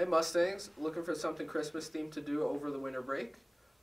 Hey Mustangs, looking for something Christmas themed to do over the winter break?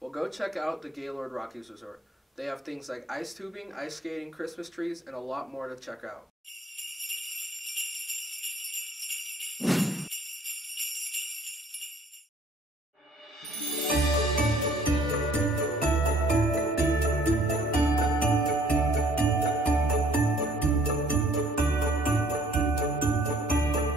Well, go check out the Gaylord Rockies Resort. They have things like ice tubing, ice skating, Christmas trees, and a lot more to check out.